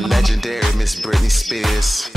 the legendary Miss Britney Spears.